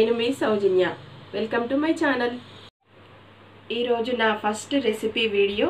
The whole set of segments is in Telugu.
నేను మీ Soujanya. Welcome to my channel. ఈరోజు నా ఫస్ట్ రెసిపీ వీడియో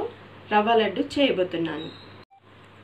రవ్వ లడ్డు చేయబోతున్నాను.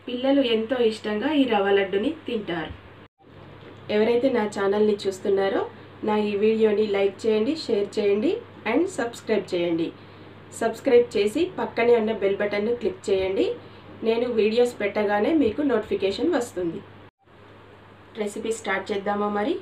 పిల్లలు ఎంతో ఇష్టంగా ఈ రవ్వ లడ్డుని తింటారు. ఎవరైతే నా ఛానల్ని చూస్తున్నారో నా ఈ వీడియోని లైక్ చేయండి షేర్ చేయండి అండ్ సబ్స్క్రైబ్ చేయండి. సబ్స్క్రైబ్ చేసి పక్కనే ఉన్న బెల్ బటన్ను క్లిక్ చేయండి. నేను వీడియోస్ పెట్టగానే మీకు నోటిఫికేషన్ వస్తుంది. రెసిపీ స్టార్ట్ చేద్దామా మరి?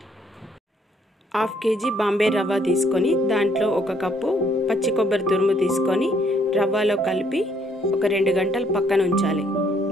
హాఫ్ కేజీ బాంబే రవ్వ తీసుకొని దాంట్లో ఒక కప్పు పచ్చి కొబ్బరి తురుము తీసుకొని రవ్వలో కలిపి ఒక రెండు గంటలు పక్కన ఉంచాలి.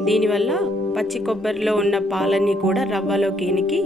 దీనివల్ల పచ్చి కొబ్బరిలో ఉన్న పాలన్నీ కూడా రవ్వలోకి ఇనికి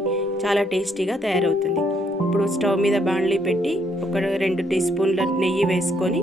చాలా టేస్టీగా తయారవుతుంది. ఇప్పుడు స్టవ్ మీద బాండ్లీ పెట్టి ఒక రెండు టీ స్పూన్ల నెయ్యి వేసుకొని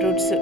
ఫ్రూట్స్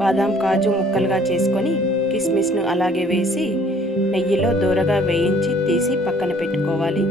బాదాం కాజు ముక్కలుగా చేసుకొని కిస్మిస్ను అలాగే వేసి నెయ్యిలో దూరగా వేయించి తీసి పక్కన పెట్టుకోవాలి.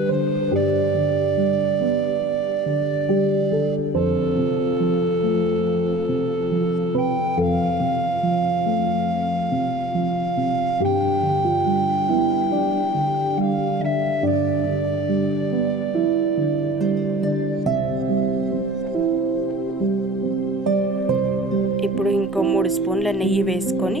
మూడు స్పూన్ల నెయ్యి వేసుకొని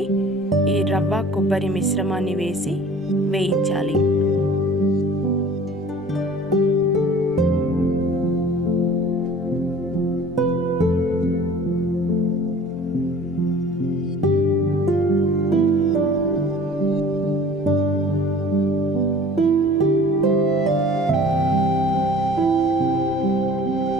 ఈ రవ్వ కొబ్బరి మిశ్రమాన్ని వేసి వేయించాలి.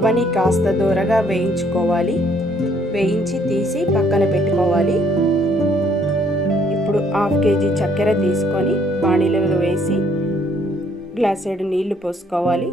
రవ్వని కాస్త దూరగా వేయించుకోవాలి. వేయించి తీసి పక్కన పెట్టుకోవాలి. ఇప్పుడు హాఫ్ కేజీ చక్కెర తీసుకొని బాణీలలో వేసి గ్లాసెడు నీళ్ళు పోసుకోవాలి.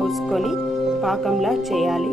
పోసుకొని పాకంలా చేయాలి.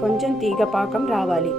కొంచెం తీగ పాకం రావాలి.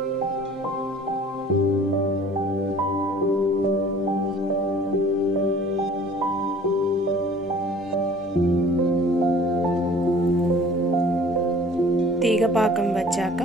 తీగ పాకం వచ్చాక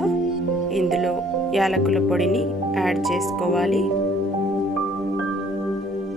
ఇందులో యాలకుల పొడిని యాడ్ చేసుకోవాలి.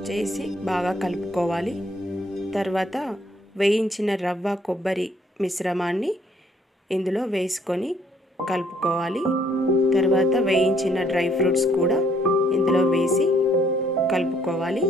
చేసి బాగా కలుపుకోవాలి. తర్వాత వేయించిన రవ్వ కొబ్బరి మిశ్రమాన్ని ఇందులో వేసుకొని కలుపుకోవాలి. తర్వాత వేయించిన డ్రై ఫ్రూట్స్ కూడా ఇందులో వేసి కలుపుకోవాలి.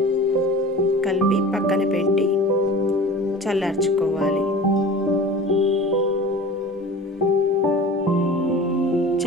కలిపి పక్కన పెట్టి చల్లార్చుకోవాలి.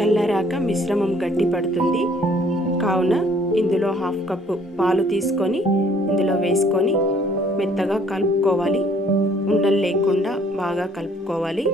చల్లరాక మిశ్రమం గట్టి పడుతుంది. కావున ఇందులో హాఫ్ కప్పు పాలు తీసుకొని ఇందులో వేసుకొని మెత్తగా కలుపుకోవాలి. ఉండలు లేకుండా బాగా కలుపుకోవాలి.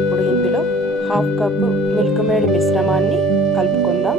ఇప్పుడు ఇందులో హాఫ్ కప్పు మిల్క్ మేడ్ మిశ్రమాన్ని కలుపుకుందాం.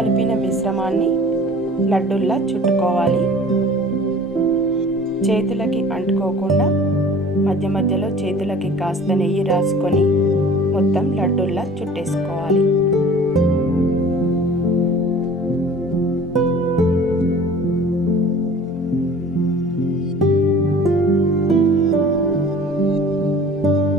కలిపిన మిశ్రమాన్ని లడ్డుల్లా చుట్టుకోవాలి. చేతులకి అంటుకోకుండా మధ్య మధ్యలో చేతులకి కాస్త నెయ్యి రాసుకొని మొత్తం లడ్డుల్లా చుట్టేసుకోవాలి.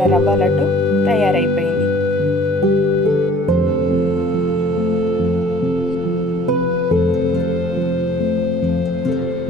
మన రవ్వ లడ్డు తయారైపోయింది.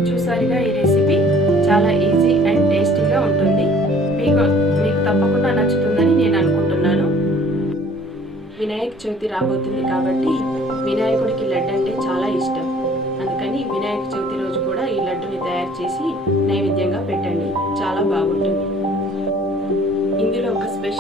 చూసారుగా ఈ రెసిపీ చాలా ఈజీ అండ్ టేస్టీగా ఉంటుంది. మీకు మీకు తప్పకుండా నచ్చుతుందని నేను అనుకుంటున్నాను. వినాయక చవితి రాబోతుంది కాబట్టి వినాయకుడికి లడ్డు అంటే చాలా ఇష్టం.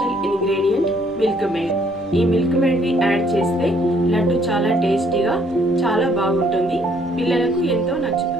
Special ingredient Milkmaid. ఈ మిల్క్ మేడ్ని యాడ్ చేస్తే లడ్డు చాలా టేస్టీగా చాలా బాగుంటుంది. పిల్లలకు ఎంతో నచ్చుతుంది.